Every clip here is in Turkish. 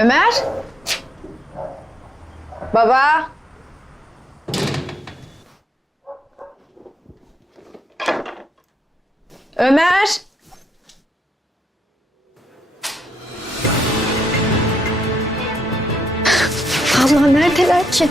Ömer? Baba? Ömer? Allah neredeler ki?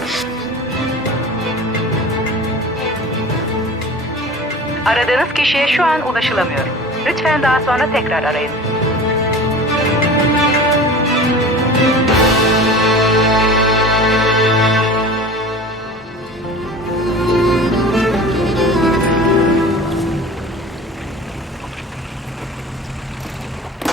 Aradığınız kişiye şu an ulaşılamıyor. Lütfen daha sonra tekrar arayın.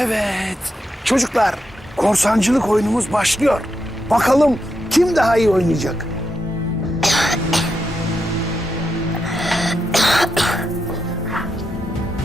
Evet. Çocuklar, korsancılık oyunumuz başlıyor. Bakalım kim daha iyi oynayacak?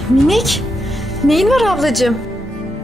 Minik? Neyin var ablacığım?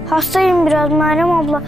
Hastayım biraz Meryem abla.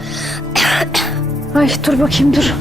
Ay dur bakayım dur.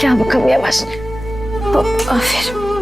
Gel bakalım yavaş. Hop, aferin.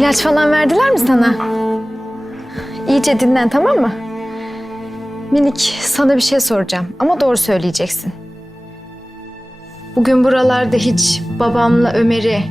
İlaç falan verdiler mi sana? İyice dinlen tamam mı? Minik sana bir şey soracağım ama doğru söyleyeceksin. Bugün buralarda hiç babamla Ömer'i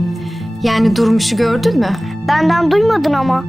yani Durmuş'u gördün mü? Benden duymadın ama.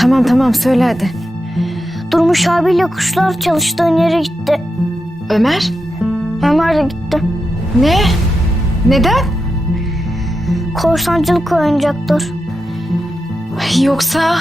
Tamam tamam söyle hadi. Durmuş abiyle kuşlar çalıştığın yere gitti. Ömer? Ömer de gitti. Ne? Neden? Korsancılık oynayacaktır. Yoksa...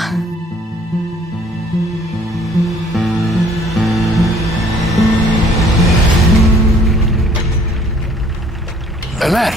Ömer,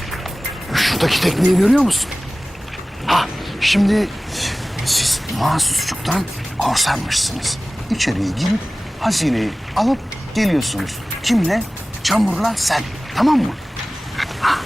şuradaki tekneyi görüyor musun? Ha, şimdi siz mahsusçuktan korsanmışsınız. İçeriye girip hazineyi alıp geliyorsunuz. Kimle? Çamurla sen. Tamam mı? Ha.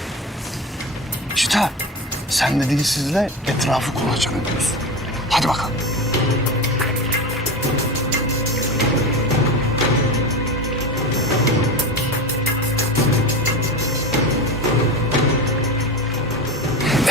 Çıta, sen de dilsizle etrafı kolaçan ediyorsun. Hadi bakalım.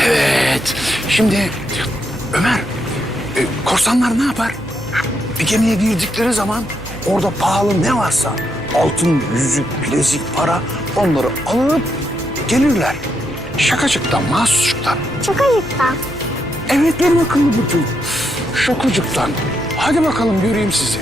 Evet. Şimdi Ömer, e, korsanlar ne yapar? Bir gemiye girdikleri zaman orada pahalı ne varsa altın, yüzük, bilezik, para onları alıp gelirler. Şakacıktan, mahsusçuktan. Şakacıktan. Evet benim akıllı bütün. Şokucuktan. Hadi bakalım göreyim sizi.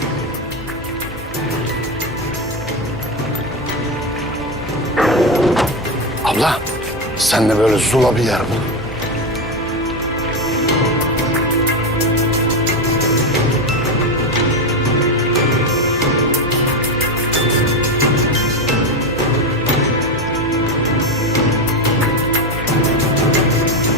Abla, sen de böyle zula bir yer bul.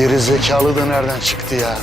Geri zekalı da nereden çıktı ya?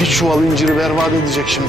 Bir çuval inciri berbat edecek şimdi.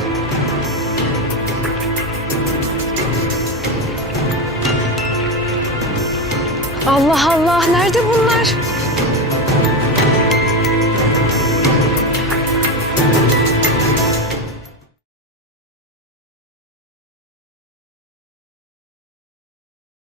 Allah Allah nerede bunlar?